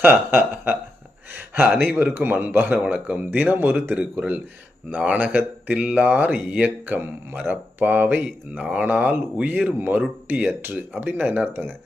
அனைவருக்கும் அன்பான வணக்கம். தினம் ஒரு திருக்குறள். நாணகத்தில்லார் இயக்கம் மரப்பாவை நாணால் உயிர் மருட்டியற்று அப்படின்னா என்ன அர்த்தங்க?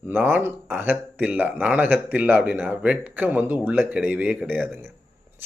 நான் அகத்தில்லா நாணகத்தில்லா அப்படின்னா வெட்கம் வந்து உள்ள கிடையவே கிடையாதுங்க.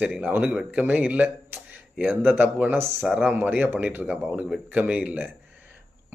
சரிங்களா? அவனுக்கு வெட்கமே இல்லை. எந்த தப்பு வேணால் சர மாதிரியாக இருக்கான்ப்பா அவனுக்கு வெட்கமே இல்லை.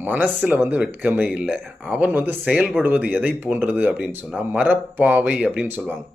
மனசில் வந்து வெட்கமே இல்லை. அவன் வந்து செயல்படுவது எதை போன்றது அப்படின்னு சொன்னால் மரப்பாவை அப்படின்னு சொல்லுவாங்க.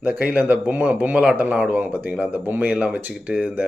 இந்த கையில் இந்த பொம்மை பொம்மலாட்டம்லாம் ஆடுவாங்க பார்த்தீங்களா அந்த பொம்மையெல்லாம் வச்சுக்கிட்டு இந்த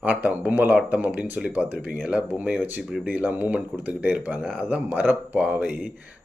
ஆட்டம் பொம்மலாட்டம் அப்படின்னு சொல்லி பார்த்துருப்பீங்கல்ல பொம்மையை வச்சு இப்படி இப்படி எல்லாம் மூமெண்ட் கொடுத்துக்கிட்டே இருப்பாங்க. அதுதான் மரப்பாவை.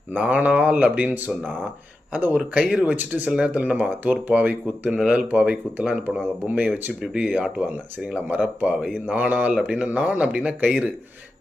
நாணால் அப்படின்னு சொன்னால் அந்த ஒரு கயிறு வச்சுட்டு சில நேரத்தில் நம்ம தோற்பாவை குத்து நிழல் பாவை குத்துலாம் என்ன பண்ணுவாங்க? பொம்மையை வச்சு இப்படி இப்படி ஆட்டுவாங்க. சரிங்களா? மரப்பாவை நாணால் அப்படின்னா நான் அப்படின்னா கயிறு.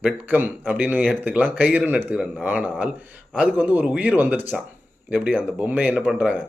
வெட்கம் அப்படின்னு எடுத்துக்கலாம் கயிறுன்னு எடுத்துக்கிறேன் நாணால் அதுக்கு வந்து ஒரு உயிர் வந்துருச்சான் எப்படி? அந்த பொம்மையை என்ன பண்ணுறாங்க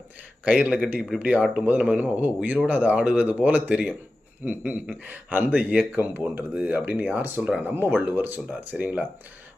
கயிறில் கட்டி இப்படி இப்படி ஆட்டும்போது நம்ம என்னமோ ஓ உயிரோடு அது ஆடுறது போல் தெரியும். அந்த இயக்கம் போன்றது அப்படின்னு யார் சொல்கிறா நம்ம வள்ளுவர் சொல்கிறார் சரிங்களா?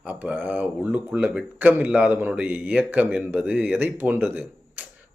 அப்போ உள்ளுக்குள்ள வெட்கம் இல்லாதவனுடைய இயக்கம் என்பது எதை போன்றது?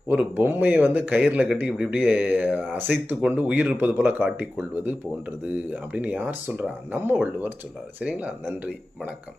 ஒரு பொம்மையை வந்து கயிறில் கட்டி இப்படி இப்படி அசைத்து கொண்டு உயிர் இருப்பது போல காட்டிக்கொள்வது போன்றது அப்படின்னு யார் சொல்கிறா நம்ம வள்ளுவர் சொல்கிறார் சரிங்களா? நன்றி. வணக்கம்.